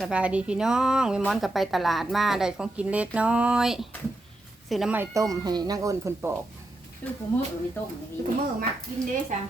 สบายดีพี่น้องวิมอนก็ไปตลาดมาได้ของกินเล็กน้อยซื้อน้ำมันต้มให้นางอ้นคนปอกคือกูมือไม่ต้มอย่างทุนี้กมื้อมักกินเด้สัง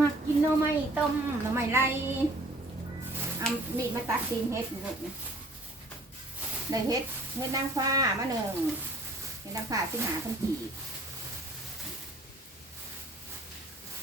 มักกินหน่อไม้ต้มหน่อไม้ไล่เอามีดมาตัดตีนเฮ็ดนี่ลูกนะได้เฮ็ดเฮ็ดนางฟ้ามาหนึ่งเฮ็ดนางฟ้าสิงหาพันกี่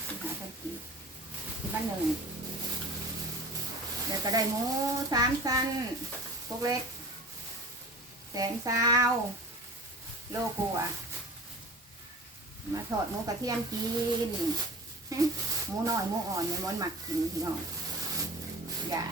สิงหาพันกี่มาหนึ่ง แล้วก็ได้หมูสามสั้นพวกเล็ก แสนซาวโลกัว มาทอดหมูกระเทียมกินหมูน้อยหมูอ่อนในมอนหมักกินพี่น้องอย่า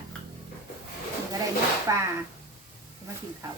นี่ก็ได้มุกปลามากินเขา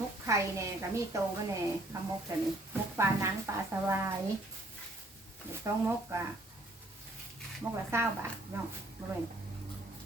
มุกไข่แน่กับมีโตมาแน่ขมกกันนี่มุกปลานังปลาสวายเด็กต้องมุกอะมุกละเศร้าบาทเนาะบ่เป็น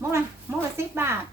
มกละมกละสิบบาท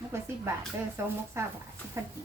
มกละสิบบาทเด้อสองมกเศร้าบาทสิบพันกี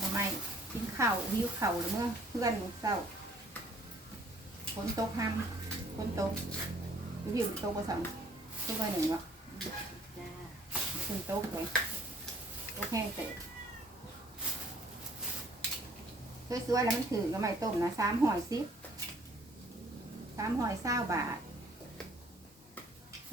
ทำไมกินข้าววิวข้าวหรือเมื่อเพื่อนมกเศร้าฝนตกห้ามฝนตกวิวตกกระสังตกไปหนึ่งวะฝนตกเลยตกแห้งเตะสวยๆแล้วมันถือก็ไม่ต้มนะสามหอยสิบสามหอยเศร้าบาท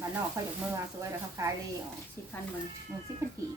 มานนอกเขาจากเมืองสวยแล้วเขาขายเลยอ๋อกสิบพันมันหนึ่งสิบพันกี่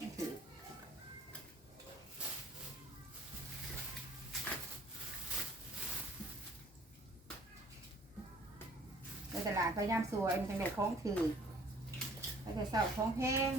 นี่คือในตลาดพยายามสวยมันเป็นเด็กของถือไปแต่เสาของแพง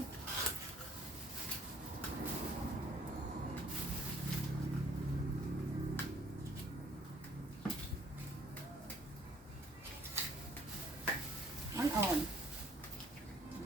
มันอ่อน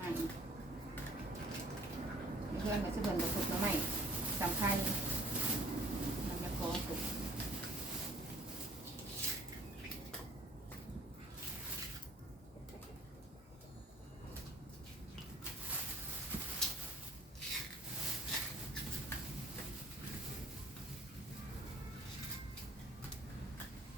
มันเพื่อนมาช่วยเพื่อนมาฝึกมาใหม่สำคัญมันมาขอฝึก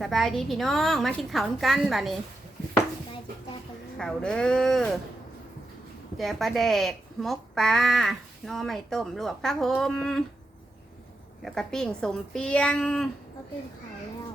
สบายดีพี่น้อง มากินข้าวน้ำกันบ้านี้ได้จิตใจเขาข้าวเด้อแจวปลาแดกมกปลาหน่อไม้ต้มลวกผักหมแล้วก็ปิ้งสมเปียงเขาเป็นเขาแล้ว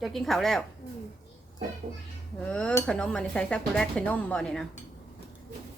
จะกินข้าวแล้วอืมเออขนมมันใส่ซักโกแลตขนมบ่เนี่ยนะ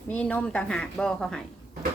มีนมต่างหากบ่เขาให้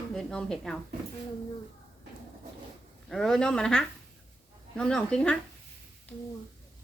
หรือนมเห็ดเอาขนมน้อยเออนมมันนะฮะนมน้องกินฮะงัว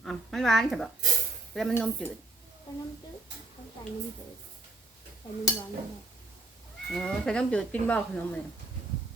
อะมันหวานใช่ปะแล้วมันนมจืดก็น้ำจืดต้องใส่น้ำจืดใส่น้ำหวานด้วยเออใส่นมจืดกินบ่ขนมมัน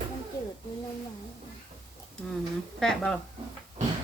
น้ำจืดมีน้ำหวานอืมแซ่บบ่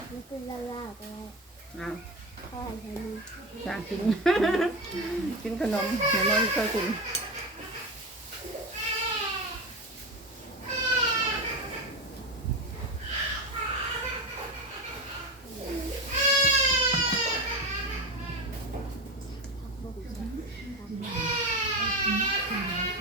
มันคือละลาไปแล้วอ้าวข้าวใส่มืออยากกิน กินขนมในมันเคยกิน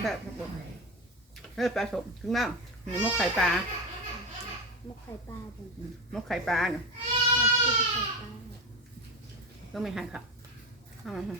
แซ่บครับผมเฮ้ยปลาสมกินบ้างมีมกไข่ปลามกไข่ปลาเป็นอืมมกไข่ปลาเนาะมกที่ไข่ปลาก็ไม่ให้ครับเอามาค่ะ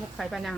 มกไข่ปลานัง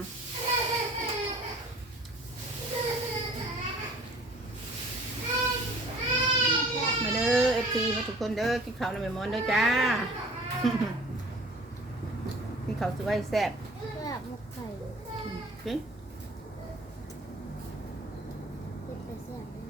มาเด้อเอฟซีมาทุกคนเด้อกินข้าวในเมมอนเด้อจ้ากิน ข้าวสวยแซ่บเพื่อมกไข่กินเผ็ดไปแซ่บเลย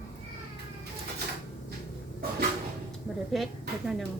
มาเด้อเพชรเพชรหนั่นหนึ่ง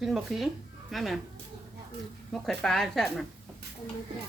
กินบอกขี้นั่นไหมอืมมกไข่ปลาแซ่บนะก็มาแซ่บ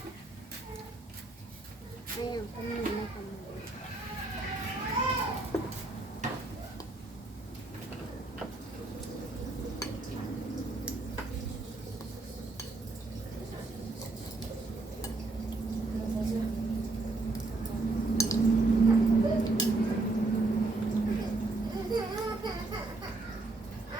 ไม่อย่างคนหนึ่งไม่คนหนึ่ง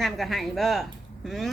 น้ำก็ใหายเบ้อหืม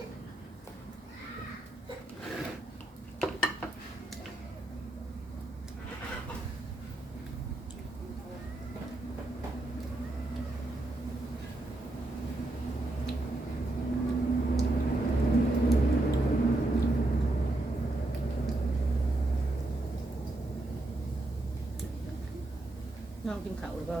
น้องกินข้าวหรือเปล่า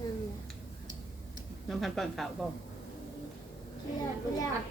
นั่งน้องพันป้อนข้าวเปล่าเลือดเลือด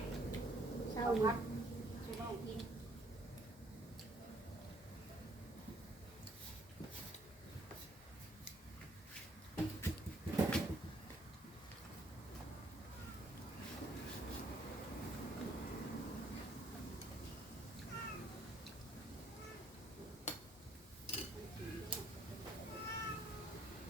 เศร้าพัก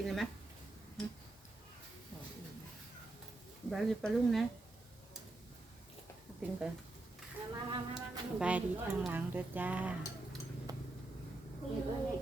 กินเลยไหมบายดีปลาลุงนะกินไปมามามามาสบายดีทางหลังเด้อจ้าเอ้ย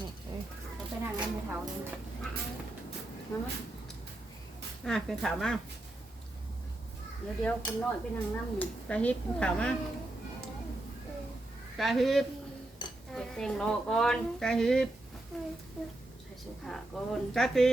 นี่เอ้ยเขาไปนั่งนั่งในเถานี่มามาอะกินข้าวมากเดี๋ยวเดี๋ยวคนน้อยไปนั่งน้ำนี่กาฮิบกินข้าวมากาฮิบไป เต็งรอก่อนกาฮิบใส่เสื้อผ้าก่อนกาตี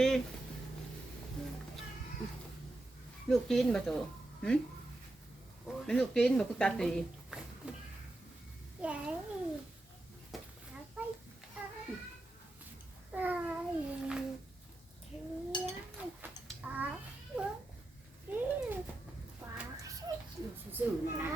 ลูกจีนมาตัวหืมเป็นลูกจีนมากุตาตีใหญ่เอาไปเอาไปเฮียอาอือปา ซื่อๆนะ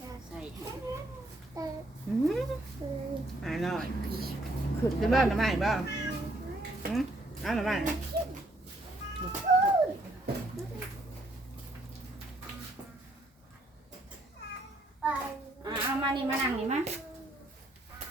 นะใส่ให้ เออ หืม เออ อ่าหน่อย ขึ้นจะเบิ้ลหรือไม่บ้างหืมเอาหรือไม่ไปอ่าเอามานี่มานั่งนี่มา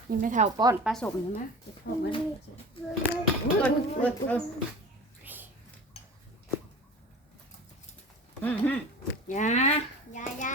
นี่ไม่เท่าป้อนปลาสมนี่มาจะเข้ามาเออเออเอออืมหืมอย่ายายา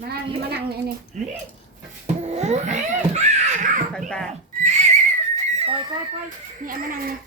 มานั่งนี่มานั่งนี่นี่ใส่ปลาปล่ อยปล่อยปล่อยนี่เอามานั่งนี่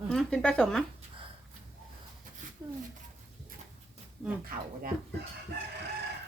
อืมกินปลาสมมั้ยเข่าจ้ะ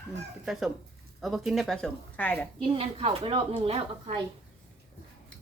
อืมกินปลาสมเอาไปกินได้ปลาสมคายเด้อกินอันเข่าไปรอบหนึงแล้วกับไข่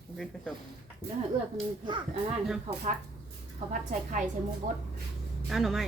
กินปลาสมแล้วให้เอื้อเพิ่นเผ็ดอันนั้นเฮ็ดข้าวผัดข้าวผัดใส่ไข่ใส่หมูบดเอาหน่อไม้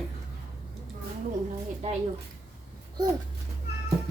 น้องลุงเราเห็ดได้อยู่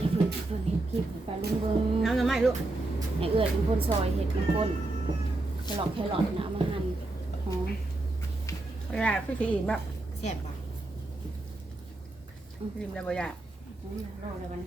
ที่เพิ่นที่เพิ่นเห็ดคลิปให้ไปลุงเบิ้งเอาหน่อไม้ลูกให้เอื้อเป็นคนซอยเห็ดเป็นคนแครอทแครอทนะเอามาหั่นหอมเวลาพี่สีอิ่มแบบแซ่บป่ะอิ่มแล้วบ่อยากน้ำมันโรยอะไรบ้าง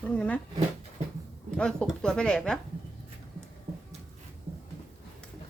รู้ใช่ไหมโอ้ยขุกตัวไปแดกแล้ว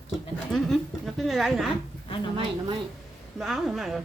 กินกันไหนอืมอืมเรากินอะไรนะเอาหหน่น่ออไม้ไม้หน่อไม้มาเอาหน่อไม้เลย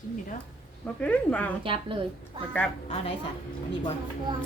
กินอยู่เด้อ มากินมาเอาจับเลยมาจับเอาไหนสันี่บ่วาง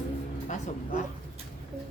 ปลาสมบ่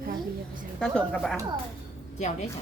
คาเบียร์ไปใส่ผสมกับเอาเจียวได้สั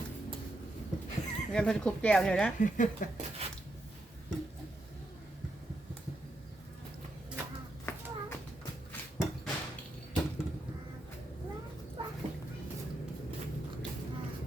เงินเป็นคุกแก้วเนี่ยนะ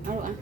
เอาลูกอะ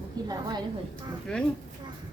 บ่กินแล้วไหวเด้อเฮ้ยมากิน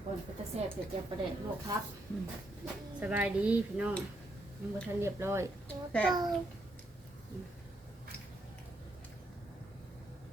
ก่อนก็จะแซ่บเสร็จจะประเด็ดโลกครับ สบายดีพี่น้องยังบ่ทันเรียบร้อยแซ่บ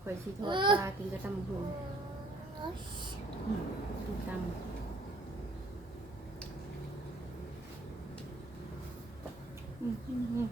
ข่อยสิทอดปลากินกระตำหุ่นกินตำอืมอืมอืม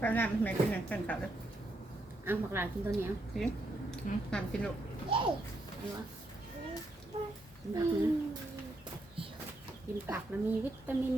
ปลาหน้ามันไม่กินนะกินข้าวเลยเอาหมักหลากินตัวเหนี้ยวกินอืมน้ำกินลูกดูอะกินผักนะ กินผักแล้วมีวิตามิน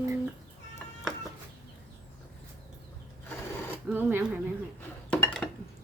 เออแมวหายแมวหาย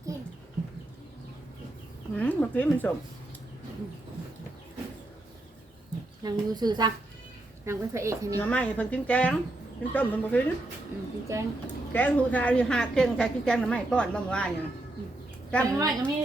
กินอืมเมื่อกี้มันสมนางอยู่ซื่อซะนางเป็นพระเอกให้หนี่น่อไม้เพิ่นกินแกงกินต้มมันบ่กินอืมพี่แจ้งแกงหูทาหรือหาเก่งใช้กินแกงหน่อไม้ป้อนบ่เมื่อวานเนี่ยแจ้งจำไว้ก็มี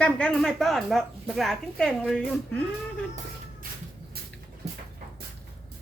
จำแกงหน่อไม้ป้อนบ่บักหลากินแกงเลยอืมแ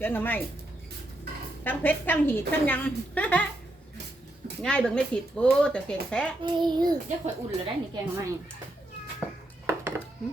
กงหน่อไม้ทั้งเผ็ดทั้งหีดทั้งยัง ง่ายเบิ่งไม่ผิดกูแต่เก่งแท้เอ้ยจะข่อยอุ่นเลยได้ในแกงใหม่หึ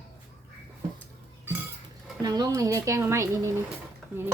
นางลงนี่ได้แกงใหม่นี่นี่นี่นี่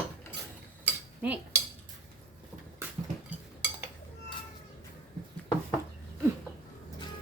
นี่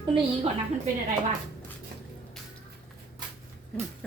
นี่นนี้ยิงก่อนนะมันเป็นอะไรวะ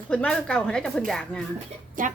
เพิ่นมาคือเก่าเขาได้จะพิ่นอยากหยังจัก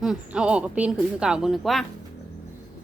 อืมเอาออกกับปีนขึ้นคือเก่าเบิ่งนึกว่า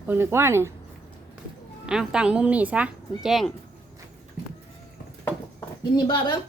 เบิ่งนึกว่าเนี่ยเอาตั้งมุมนี่ซะมันแจ้งกินนี่บ่เบิ่ง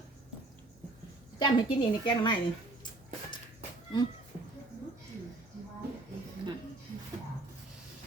จำให้กินนี่ในแกงหน่อไม้นี่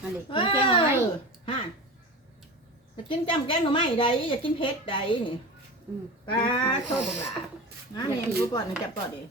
อันนี้เอกินแกงอะไรอฮะจะกินจำแกงหน่อไม้ใดอย่ากินเผ็ดใดนี่อืมปลาโทษบักหลาน้ำเนี่ยกูก่อนนะจับก่อนดิ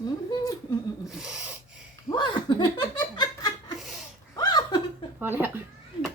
อืมอืมอืมอืมว้า พอแล้ว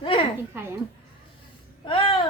เอ้ยกินไข่ยังเออ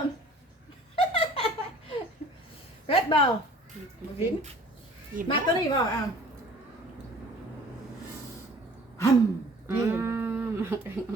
เร็ดเบากินอิ่มมามาตัวนี้เบาอะฮัมอืนี่ม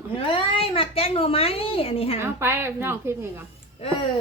เอ้ยมาแกงหน่อไม้อันนี้ฮะเอาไปพี่น้องคลิปนี้ก่อนเออ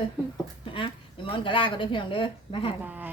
อะไอ้มอนกะลาก็เด้อพี่น้องเด้อ บ๊ายบ๊ายบายบาย